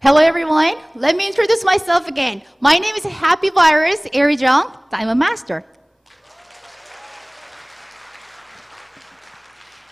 Hello, everyone. Let me introduce myself again. My name is Happy Virus Aeri Jeong. I'm a master.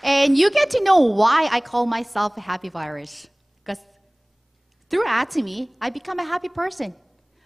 And you get to know why I call myself a happy virus. Because through Atomy, I become a happy person.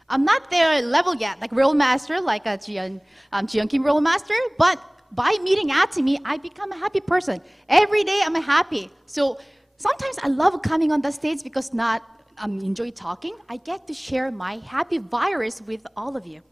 I'm not there level yet, like real Master, like a Jian, um, Jian Kim Royal Master, but by meeting Atomy, I become a happy person. Every day I'm happy. So sometimes I love coming on the stage because not um, enjoy talking. I get to share my happy virus with all of you.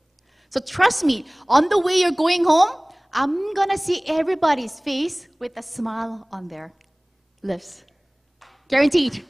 So trust me, on the way you're going home, I'm gonna see everybody's face with a smile on their lips. Guaranteed.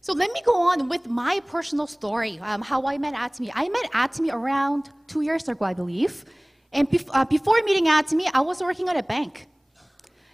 So let me go on with my personal story, um, how I met Atomy. I met Atomy around two years ago, I believe. And bef uh, before meeting Atomy, I was working at a bank.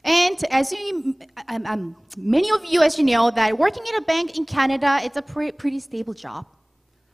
And as you, um, um, many of you, as you know, that working in a bank in Canada, it's a pre pretty stable job.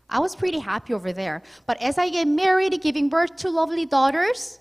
I was pretty happy over there. But as I get married, giving birth to lovely daughters,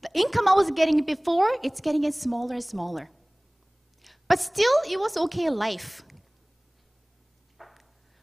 the income I was getting before, it's getting smaller and smaller. But still, it was okay life.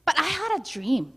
But I had a dream.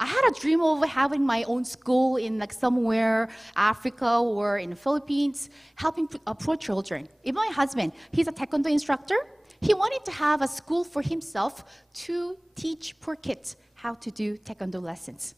I had a dream of having my own school in like somewhere, Africa or in the Philippines, helping uh, poor children. Even my husband, he's a taekwondo instructor. He wanted to have a school for himself to teach poor kids how to do taekwondo lessons.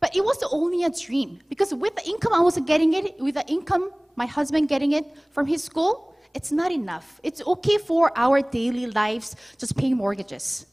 But it was only a dream because with the income I was getting it, with the income my husband getting it from his school, it's not enough. It's okay for our daily lives, just paying mortgages.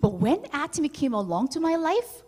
But when Atomy came along to my life,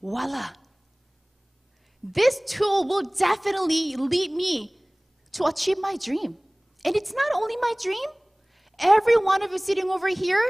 voila. This tool will definitely lead me to achieve my dream. And it's not only my dream. Every one of you sitting over here,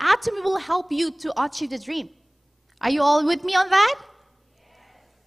Atomy will help you to achieve the dream. Are you all with me on that?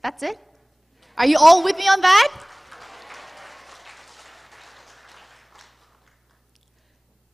That's it? Are you all with me on that?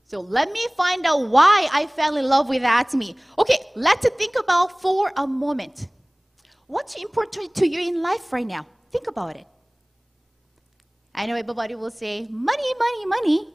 So let me find out why I fell in love with Atomy. Okay, let's think about for a moment. What's important to you in life right now? Think about it. I know everybody will say, money, money, money.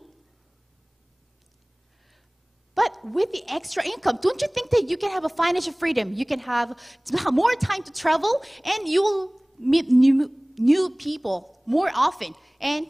But with the extra income, don't you think that you can have a financial freedom? You can have more time to travel and you will meet new, new people more often. And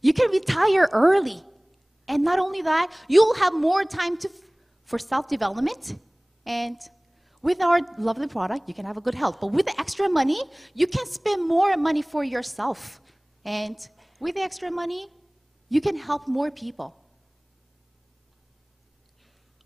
you can retire early. And not only that, you'll have more time to, for self-development. And with our lovely product, you can have a good health. But with the extra money, you can spend more money for yourself. And with the extra money, you can help more people.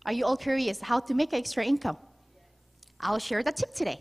Are you all curious how to make extra income? I'll share the tip today.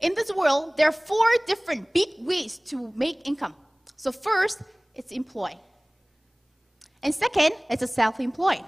In this world, there are four different big ways to make income. So first, it's employed. And second, it's a self-employed.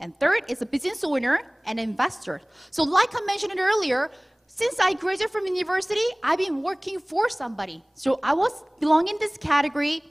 And third is a business owner and an investor. So like I mentioned earlier, since I graduated from university, I've been working for somebody. So I was belonging in this category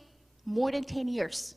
more than 10 years.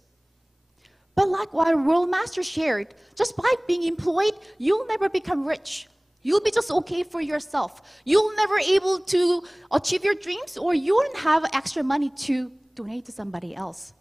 But like what World Master shared, just by being employed, you'll never become rich. You'll be just okay for yourself. You'll never able to achieve your dreams or you won't have extra money to donate to somebody else.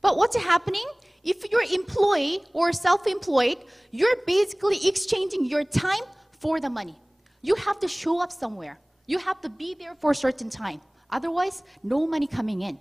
But what's happening? If you're employee or self-employed, you're basically exchanging your time for the money. You have to show up somewhere. You have to be there for a certain time. Otherwise, no money coming in.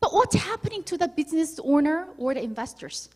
But what's happening to the business owner or the investors?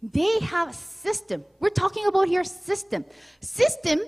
They have a system. We're talking about here system. System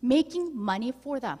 making money for them.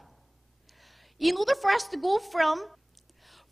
In order for us to go from,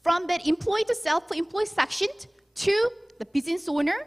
from that employee to self-employed section to the business owner,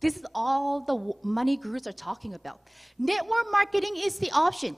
this is all the money gurus are talking about. Network marketing is the option.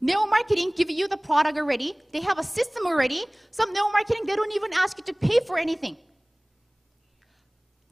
Network marketing give you the product already. They have a system already. Some network marketing, they don't even ask you to pay for anything.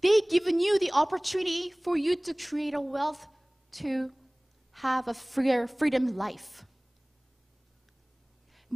They given you the opportunity for you to create a wealth to have a freer, freedom life.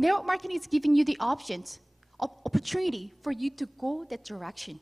Network marketing is giving you the options, opportunity for you to go that direction.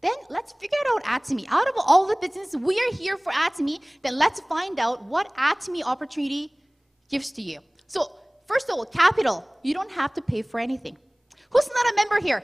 Then let's figure out Atomy. Out of all the business we are here for Atomy, then let's find out what Atomy opportunity gives to you. So first of all, capital. You don't have to pay for anything. Who's not a member here?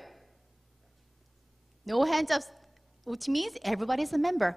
No hands up, which means everybody's a member.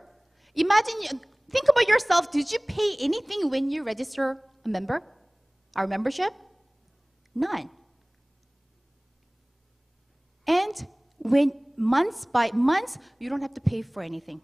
Imagine, think about yourself. Did you pay anything when you register a member? Our membership? None. And when months by months, you don't have to pay for anything.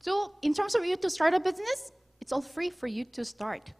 So, in terms of you to start a business, it's all free for you to start.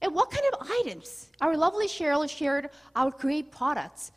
And what kind of items? Our lovely Cheryl shared our great products.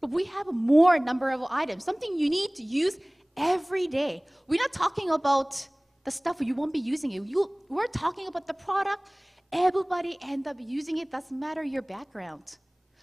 But we have more number of items, something you need to use every day. We're not talking about the stuff you won't be using it. You, we're talking about the product. Everybody end up using it. Doesn't matter your background.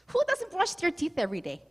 Who doesn't brush their teeth every day?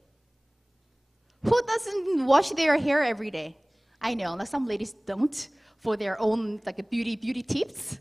Who doesn't wash their hair every day? I know, like some ladies don't for their own like beauty beauty tips.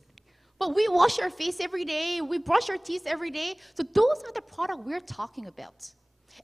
But we wash our face every day, we brush our teeth every day. So those are the products we're talking about.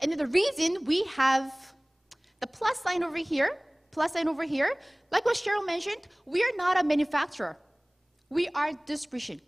And the reason we have the plus sign over here, plus sign over here, like what Cheryl mentioned, we are not a manufacturer. We are distribution.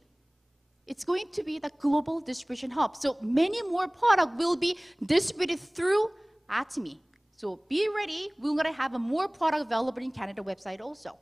It's going to be the global distribution hub. So many more products will be distributed through Atomy. So be ready. We're going to have a more product available in Canada website also.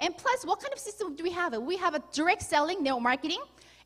And plus, what kind of system do we have? We have a direct selling, network marketing,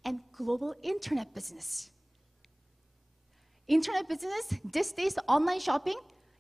and global internet business. Internet business, these days, online shopping,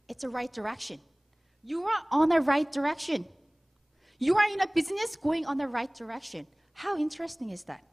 it's the right direction. You are on the right direction. You are in a business going on the right direction. How interesting is that?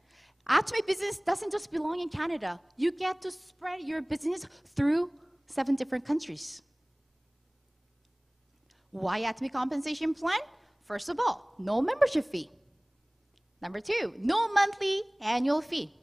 Atomy business doesn't just belong in Canada. You get to spread your business through seven different countries. Why Atomy compensation plan? First of all, no membership fee. Number two, no monthly annual fee.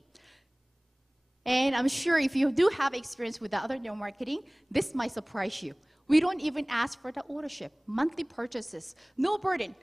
And I'm sure if you do have experience with the other no marketing, this might surprise you. We don't even ask for the ownership, monthly purchases, no burden.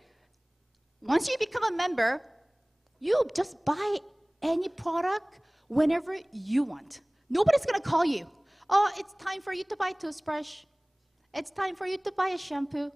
Once you become a member, you just buy any product whenever you want. Nobody's gonna call you. Oh, it's time for you to buy toothbrush. It's time for you to buy a shampoo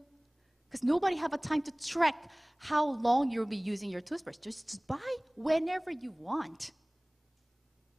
because nobody have a time to track how long you'll be using your toothbrush. Just, buy whenever you want.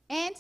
And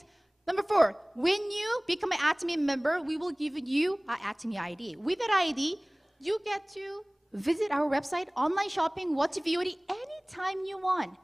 number four, when you become an Atomy member, we will give you an Atomy ID. With that ID, you get to visit our website, online shopping, watch VOD anytime you want.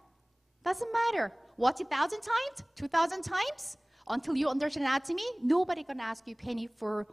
Doesn't matter. It thousand times, two thousand times, until you understand anatomy, Nobody gonna ask you penny for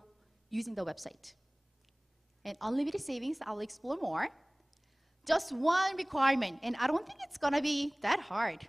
using the website and unlimited savings, I'll explore more. Just one requirement, and I don't think it's gonna be that hard.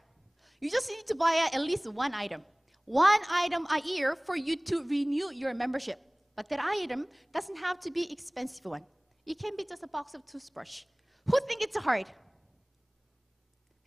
You just need to buy at least one item. One item a year for you to renew your membership. But that item doesn't have to be expensive one. It can be just a box of toothbrush. Who think it's hard?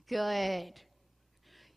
Good.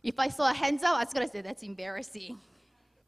If I saw a hands up, I was gonna say that's embarrassing.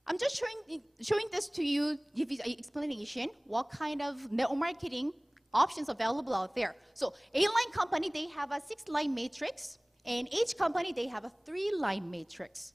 I'm just showing, showing this to you, give you an explanation, what kind of network marketing options available out there. So A-line company, they have a six-line matrix, and each company, they have a three-line matrix.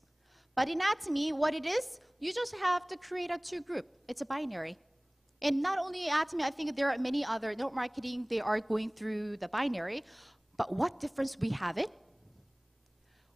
But in Atomy, what it is, you just have to create a two group. It's a binary. And not only Atomy, I think there are many other network marketing, they are going through the binary. But what difference we have it?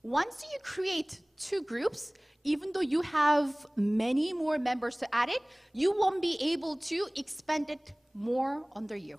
Once you create two groups, even though you have many more members to add it, you won't be able to expand it more under you.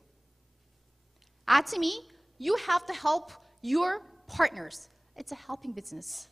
Atomy, you have to help your partners. It's a helping business.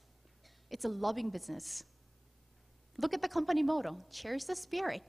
It's a loving business. Look at the company motto, cherish the spirit.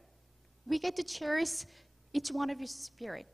We get to cherish each one of your spirit.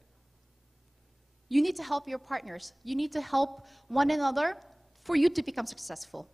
You need to help your partners. You need to help one another for you to become successful.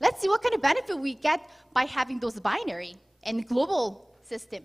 Let's see what kind of benefit we get by having those binary and global system.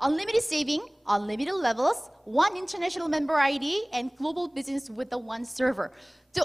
Unlimited saving, unlimited levels, one international member ID, and global business with the one server. So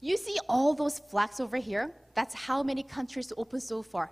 you see all those flags over here? That's how many countries open so far.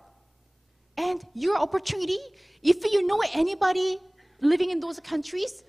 And your opportunity, if you know anybody living in those countries,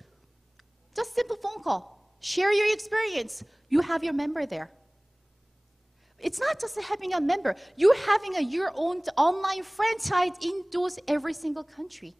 just simple phone call. Share your experience. You have your member there. It's not just having a member. You're having a, your own online franchise in those every single country.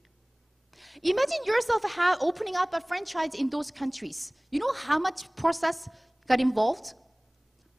Imagine yourself have, opening up a franchise in those countries. You know how much process got involved?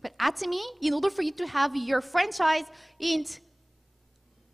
But Atomy, in order for you to have your franchise in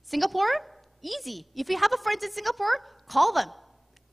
Singapore, easy. If you have a friend in Singapore, call them.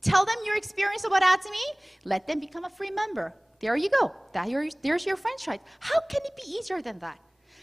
Tell them your experience about Atomy. Let them become a free member. There you go. Your, there's your franchise. How can it be easier than that?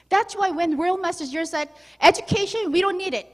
That's why when Royal Masters Year said, education, we don't need it.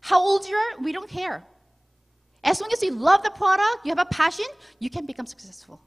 How old you are, we don't care. As long as you love the product, you have a passion, you can become successful.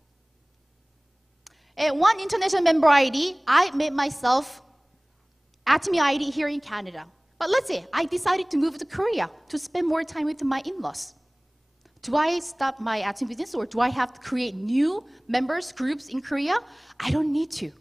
At one international member ID, I made myself Atomy ID here in Canada. But let's say I decided to move to Korea to spend more time with my in-laws. Do I stop my Atomy business or do I have to create new members groups in Korea? I don't need to.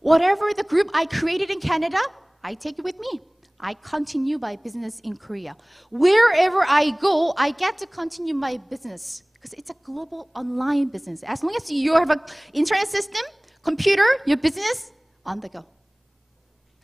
Whatever the group I created in Canada, I take it with me. I continue my business in Korea. Wherever I go, I get to continue my business because it's a global online business. As long as you have an internet system, computer, your business, on the go.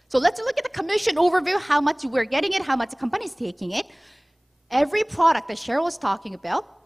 So let's look at the commission overview, how much we're getting it, how much the company is taking it. Every product that Cheryl was talking about,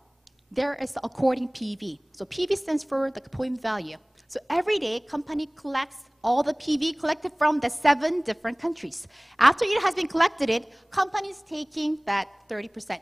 there is according PV. So PV stands for the point value. So every day, company collects all the PV collected from the seven different countries. After it has been collected, it company is taking that 30%.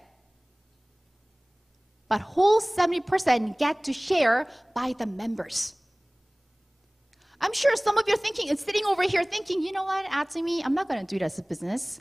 But whole 70% get to share by the members. I'm sure some of you are thinking and sitting over here thinking, you know what, Atomy, I'm not going to do this as a business.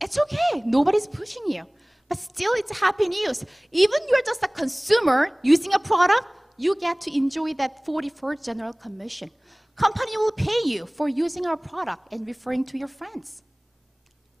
It's okay. Nobody's pushing you. But still, it's happy news. Even you're just a consumer using a product, you get to enjoy that 44 general commission. Company will pay you for using our product and referring to your friends.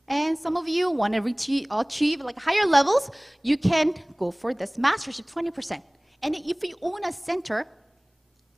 And some of you want to achieve like higher levels, you can go for this mastership 20%. And if you own a center,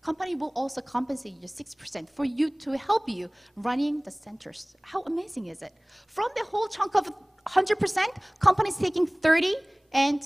company will also compensate you 6% for you to help you running the centers. How amazing is it? From the whole chunk of 100%, company's taking 30 and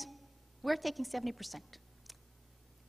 we're taking 70%.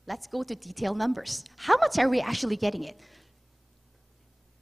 Let's go to detailed numbers. How much are we actually getting it?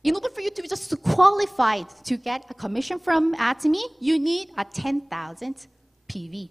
In order for you to be just qualified to get a commission from Atomy, you need a 10,000 PV.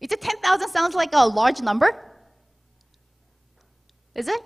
Is it 10,000 sounds like a large number? Is it?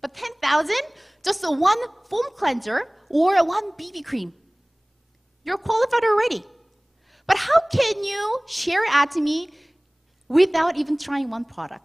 But 10,000, just a one foam cleanser or a one BB cream. You're qualified already. But how can you share Atomy without even trying one product?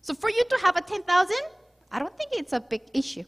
So for you to have a 10,000, I don't think it's a big issue.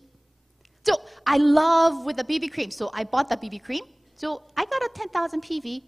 So I love with the BB cream. So I bought the BB cream. So I got a 10,000 PV.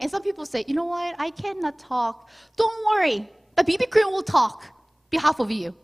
And some people say, you know what? I cannot talk. Don't worry. The BB cream will talk behalf of you.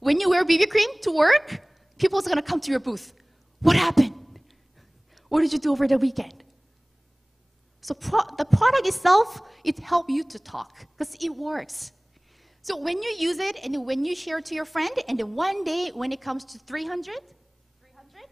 When you wear BB cream to work, people are going to come to your booth. What happened? What did you do over the weekend? So pro- the product itself, it helps you to talk because it works. So when you use it and when you share to your friend, and then one day when it comes to 300, 300,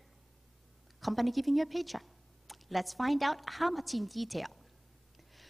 company giving you a paycheck. Let's find out how much in detail.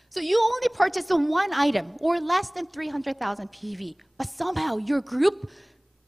So you only purchased one item or less than 300,000 PV, but somehow your group,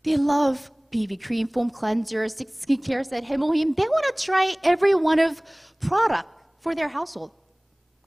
they love BB cream, foam cleanser, skincare set, HemoHIM. They want to try every one of product for their household.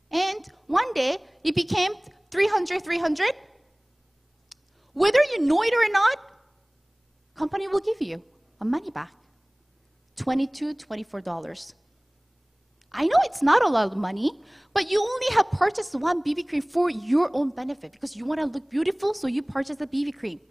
And one day it became 300, 300, whether you know it or not, company will give you a money back. $22, $24. I know it's not a lot of money, but you only have purchased one BB cream for your own benefit because you want to look beautiful, so you purchase the BB cream.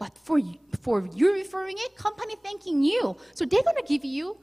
But for you, for you referring it, company thanking you. So they're going to give you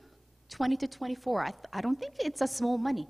20 to 24. I, I don't think it's a small money.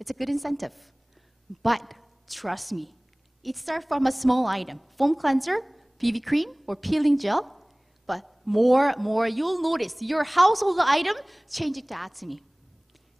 It's a good incentive. But trust me, it starts from a small item, foam cleanser, BB cream, or peeling gel. But more, more, you'll notice your household item changing to Atomy.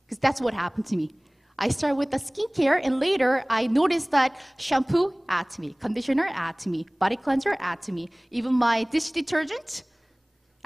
Because that's what happened to me. I started with the skincare, and later I noticed that shampoo, Atomy, conditioner, Atomy, body cleanser, Atomy, even my dish detergent,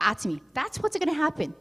Atomy. That's what's going to happen.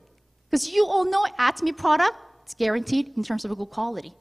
Because you all know Atomy product, it's guaranteed in terms of a good quality.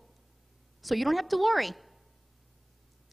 So you don't have to worry.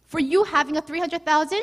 For you having a 300,000,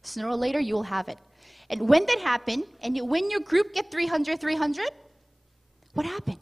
sooner or later you will have it. And when that happened, and when your group get 300, 300, what happened?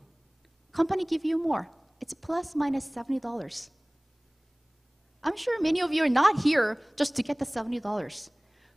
Company give you more. It's plus minus $70. I'm sure many of you are not here just to get the $70.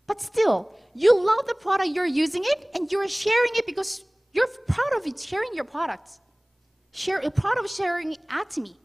But still, you love the product, you're using it, and you're sharing it because you're proud of it, sharing your products. Share, proud of sharing Atomy.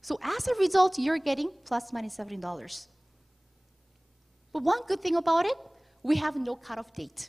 So as a result, you're getting plus minus $70. But one good thing about it, we have no cutoff date.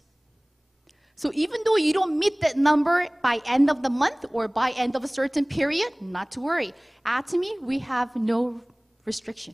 So even though you don't meet that number by end of the month or by end of a certain period, not to worry. Atomy, we have no restriction.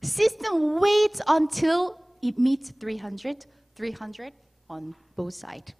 System waits until it meets 300, 300 on both sides.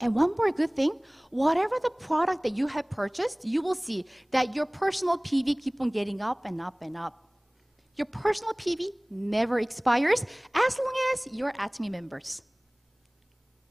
And one more good thing, whatever the product that you have purchased, you will see that your personal PV keep on getting up and up and up. Your personal PV never expires as long as you're Atomy members.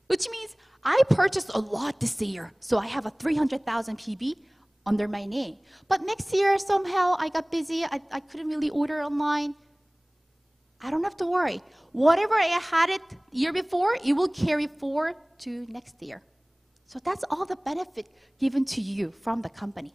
Which means I purchased a lot this year, so I have a 300,000 PV under my name. But next year, somehow I got busy, I, I couldn't really order online. I don't have to worry. Whatever I had it year before, it will carry forward to next year. So that's all the benefit given to you from the company.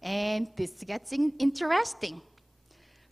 And this gets in interesting.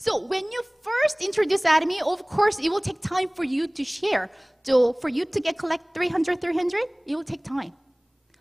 So when you first introduce Atomy, of course, it will take time for you to share. So for you to get collect 300, 300, it will take time.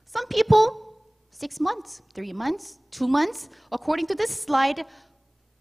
Some people, six months, three months, two months, according to this slide,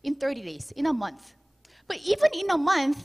in 30 days, in a month. But even in a month,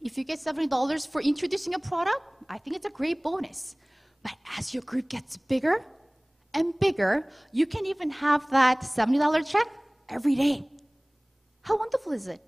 if you get $70 for introducing a product, I think it's a great bonus. But as your group gets bigger and bigger, you can even have that $70 check every day. How wonderful is it?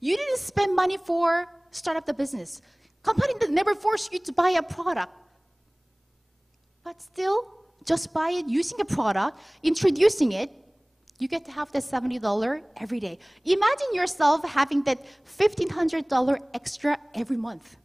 You didn't spend money for start up the business. Company that never forced you to buy a product. But still, just by using a product, introducing it, you get to have that $70 every day. Imagine yourself having that $1,500 extra every month.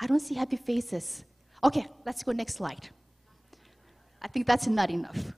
I don't see happy faces. Okay, let's go next slide. I think that's not enough.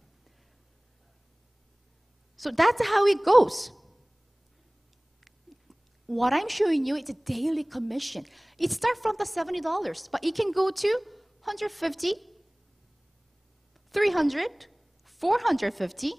So that's how it goes. What I'm showing you is a daily commission. It starts from the $70, but it can go to 150, 300, 450,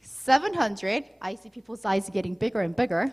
700. I see people's eyes getting bigger and bigger.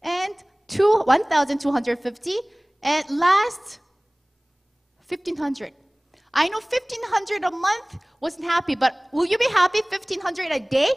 And two, 1,250. And last, 1,500. I know 1,500 a month wasn't happy, but will you be happy 1,500 a day?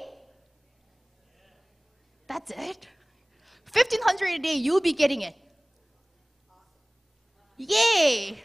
That's it. 1,500 a day, you'll be getting it. Yay!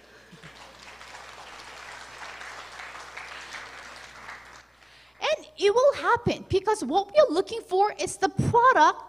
And it will happen because what we're looking for is the product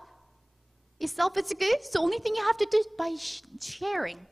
itself. It's good. So the only thing you have to do is by sh- sharing.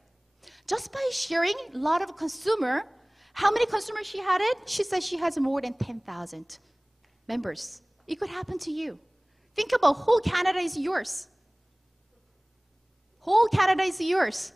Just by sharing, a lot of consumer. How many consumers she had it? She says she has more than 10,000 members. It could happen to you. Think about whole Canada is yours. Whole Canada is yours.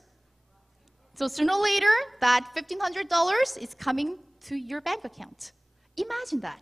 So sooner or later, that $1,500 is coming to your bank account. Imagine that.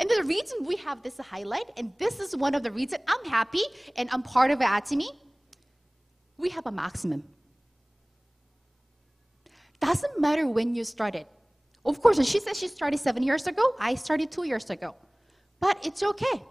And the reason we have this highlight, and this is one of the reasons I'm happy and I'm part of Atomy, we have a maximum. Doesn't matter when you started. Of course, she said she started seven years ago. I started two years ago. But it's okay.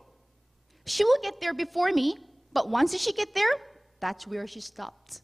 She will get there before me, but once she get there, that's where she stopped.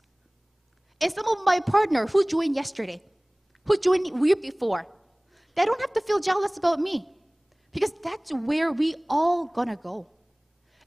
And some of my partner who joined yesterday, who joined week before, they don't have to feel jealous about me. Because that's where we all gonna go.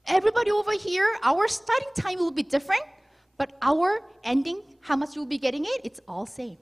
Everybody over here, our starting time will be different, but our ending, how much you'll be getting it, it's all same.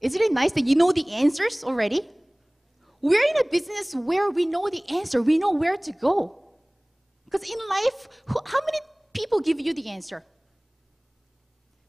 Isn't it nice that you know the answers already? We're in a business where we know the answer, we know where to go. Because in life, who, how many people give you the answer?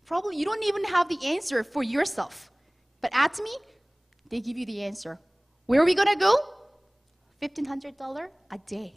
Probably you don't even have the answer for yourself. But Atomy, they give you the answer. Where are we going to go? $1,500 a day.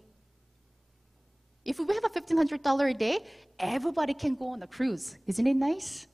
If we have a $1,500 a day, everybody can go on a cruise. Isn't it nice?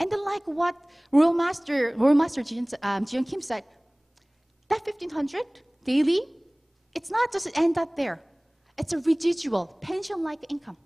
And like what Royal Master, Royal Master Jian, um, Jian Kim said, that 1500 daily, it's not just end up there. It's a residual, pension-like income.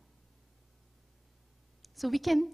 So we can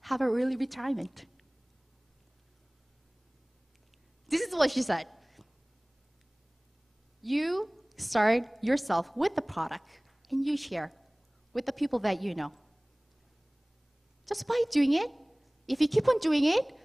have a early retirement. This is what she said. You start yourself with the product and you share with the people that you know. Just by doing it, if you keep on doing it,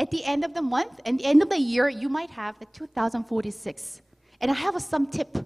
At the end of the month and the end of the year, you might have the 2046. And I have a some tip.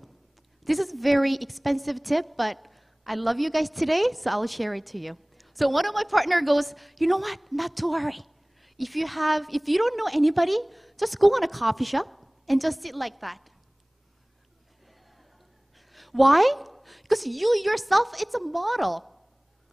This is very expensive tip, but I love you guys today, so I'll share it to you. So one of my partner goes, you know what? Not to worry. If you have, if you don't know anybody, just go on a coffee shop and just sit like that. Why? Because you yourself, it's a model.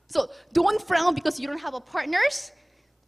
So don't frown because you don't have a partners.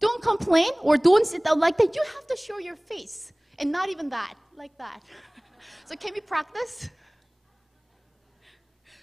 Don't complain or don't sit down like that. You have to show your face. And not even that, like that. so can we practice?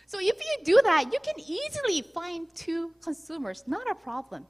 So if you do that, you can easily find two consumers, not a problem.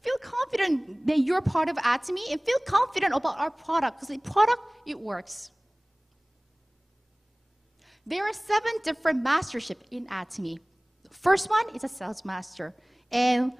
Feel confident that you're part of Atomy and feel confident about our product because the product, it works. There are seven different mastership in Atomy. First one is a sales master. And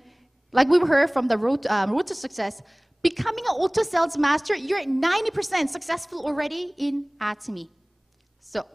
like we heard from the road, um, road to success, becoming an auto sales master, you're 90% successful already in Atomy. So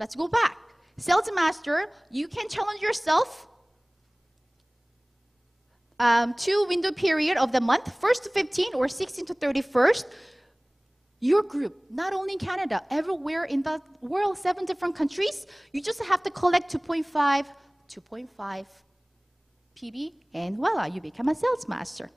let's go back. Sales master, you can challenge yourself um, two window period of the month, 1st to 15 or 16 to 31st. Your group, not only in Canada, everywhere in the world, seven different countries, you just have to collect 2.5, 2.5 PV, and voila, you become a sales master.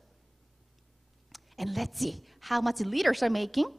And let's see how much leaders are making.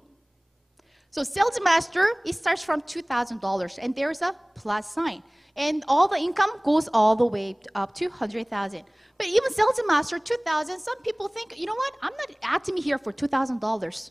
So sales master, it starts from $2,000, and there's a plus sign. And all the income goes all the way up to 100,000. But even sales master, 2,000, some people think, you know what, I'm not asking me here for $2,000.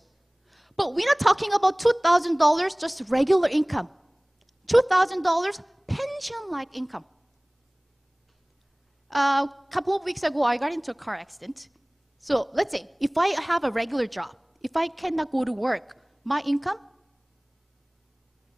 But we're not talking about $2,000 just regular income. $2,000 pension-like income. A couple of weeks ago, I got into a car accident. So let's say if I have a regular job, if I cannot go to work, my income,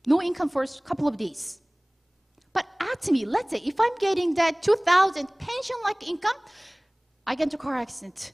no income for a couple of days. But Atomy, let's say if I'm getting that 2,000 pension-like income, I get into a car accident.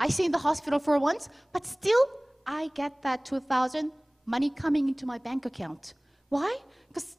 I stay in the hospital for once, but still I get that 2000 money coming into my bank account. Why? Because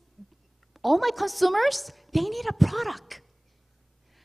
all my consumers, they need a product.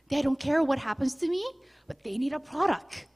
They don't care what happens to me, but they need a product.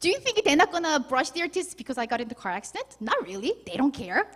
Do you think they're not gonna brush their teeth because I got in the car accident? Not really. They don't care.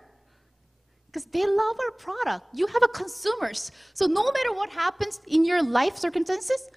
Because they love our product. You have a consumers. So no matter what happens in your life circumstances,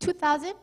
2000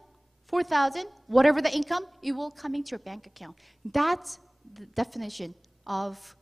4000 whatever the income, it will come into your bank account. That's the definition of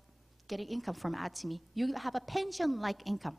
getting income from Atomy. You have a pension-like income.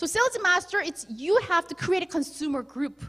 So sales master, it's you have to create a consumer group.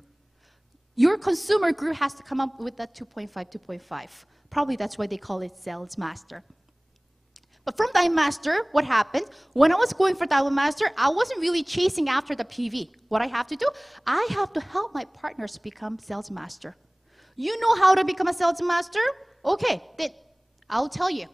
Your consumer group has to come up with that 2.5, 2.5. Probably that's why they call it sales master. But from Diamond Master, what happened? When I was going for Diamond Master, I wasn't really chasing after the PV. What I have to do? I have to help my partners become sales master. You know how to become a sales master? Okay, then I'll tell you.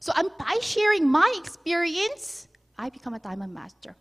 So I'm, by sharing my experience, I become a diamond master.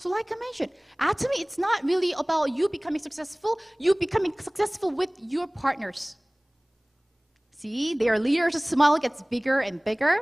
So like I mentioned, Atomy, it's not really about you becoming successful, you becoming successful with your partners. See, their leaders' smile gets bigger and bigger.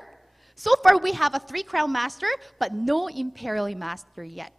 So far, we have a three crown master, but no imperial master yet.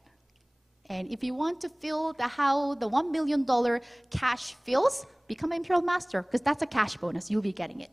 And if you want to feel the, how the $1 million cash feels, become an imperial master, because that's a cash bonus. You'll be getting it.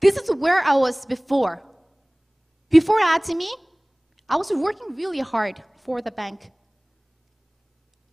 This is where I was before. Before Atomy, I was working really hard for the bank.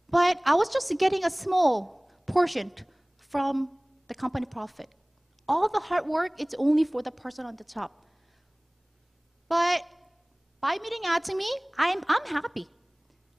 But I was just getting a small portion from the company profit. All the hard work, it's only for the person on the top. But by meeting Atomy, I'm, I'm happy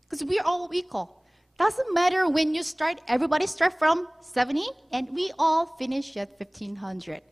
because we're all equal. Doesn't matter when you start, everybody start from 70 and we all finish at 1500.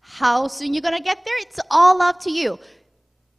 How soon you're to get there, it's all up to you.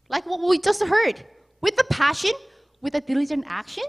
Like what we just heard. With the passion, with a diligent action,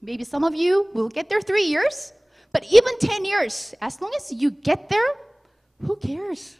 maybe some of you will get there three years, but even 10 years, as long as you get there, who cares?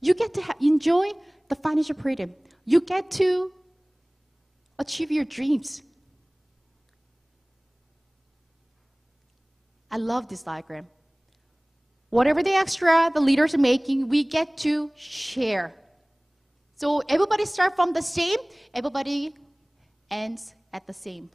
You get to ha- enjoy the financial freedom. You get to achieve your dreams. I love this diagram. Whatever the extra the leaders are making, we get to share. So everybody start from the same, everybody ends at the same.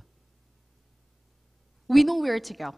We know where to go.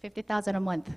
50,000 a month.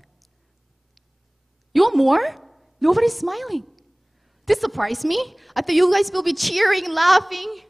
You want more, nobody's smiling. This surprised me. I thought you guys will be cheering, laughing.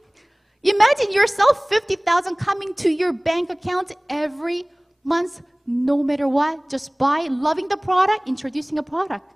Imagine yourself 50,000 coming to your bank account every month, no matter what, just by loving the product, introducing a product.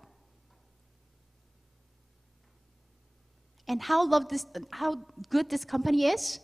And how love this, how good this company is?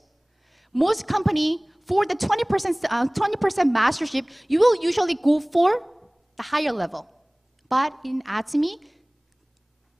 Most company for the 20%, uh, 20% mastership, you will usually go for the higher level. But in Atomy,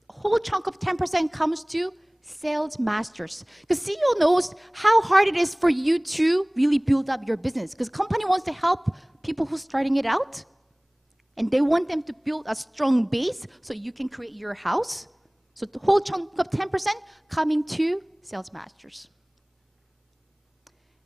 a whole chunk of 10% comes to sales masters. The CEO knows how hard it is for you to really build up your business because company wants to help people who are starting it out and they want them to build a strong base so you can create your house. So the whole chunk of 10% coming to sales masters.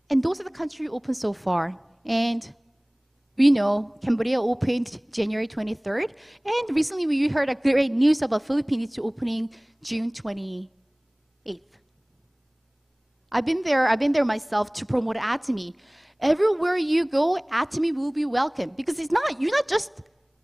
And those are the countries open so far. And we know Cambodia opened January 23rd. And recently we heard a great news about Philippines to opening June 28th. I've been there, I've been there myself to promote Atomy. Everywhere you go, Atomy will be welcome. Because it's not, you're not just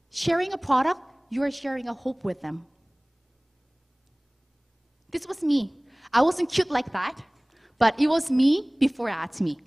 sharing a product, you are sharing a hope with them. This was me. I wasn't cute like that. But it was me before Atomy.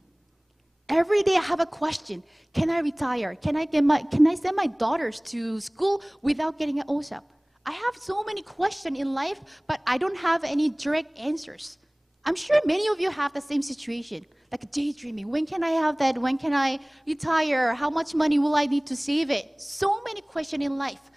Every day I have a question. Can I retire? Can I, get my, can I send my daughters to school without getting an OSAP? I have so many questions in life, but I don't have any direct answers. I'm sure many of you have the same situation, like daydreaming. When can I have that? When can I retire? How much money will I need to save it? So many questions in life.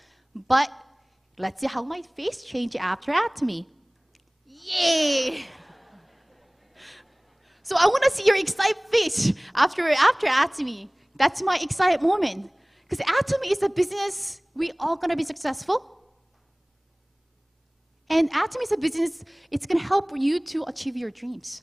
But let's see how my face changed after Atomy. So I want to see your excited face after, after Atomy. That's my excited moment. Because Atomy is a business we all going to be successful. And Atomy is a business, it's going to help you to achieve your dreams.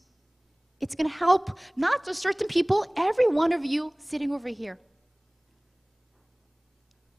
It's going to help not just certain people, every one of you sitting over here.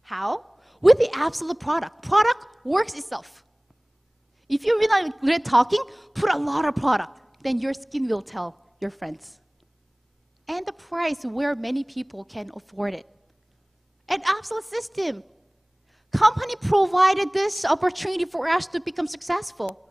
How? With the absolute product. Product works itself. If you're really good at talking, put a lot of product, then your skin will tell your friends. And the price where many people can afford it. An absolute system. Company provided this opportunity for us to become successful.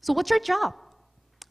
So what's your job?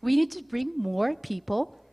We need to bring more people.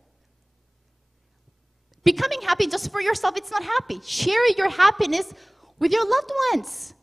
Becoming happy just for yourself, it's not happy. Share your happiness with your loved ones.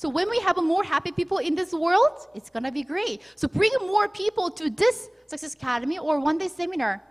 So when we have more happy people in this world, it's gonna be great. So bring more people to this Success Academy or one day seminar.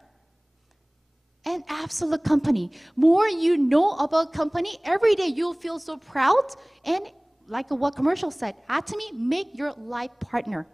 An absolute company. More you know about company, every day you'll feel so proud. And like what commercial said, Atomy, make your life partner.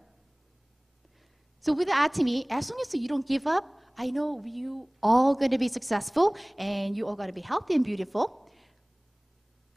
So with Atomy, as long as you don't give up, I know you all gonna be successful and you all gonna be healthy and beautiful.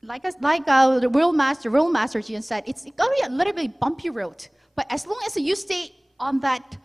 Like, us like uh, the world master, world master Jian said, it's gonna be a little bit bumpy road. But as long as you stay on that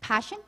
passion,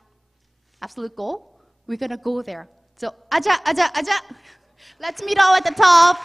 absolute goal, we're gonna go there. So, aja, aja, aja. Let's meet all at the top.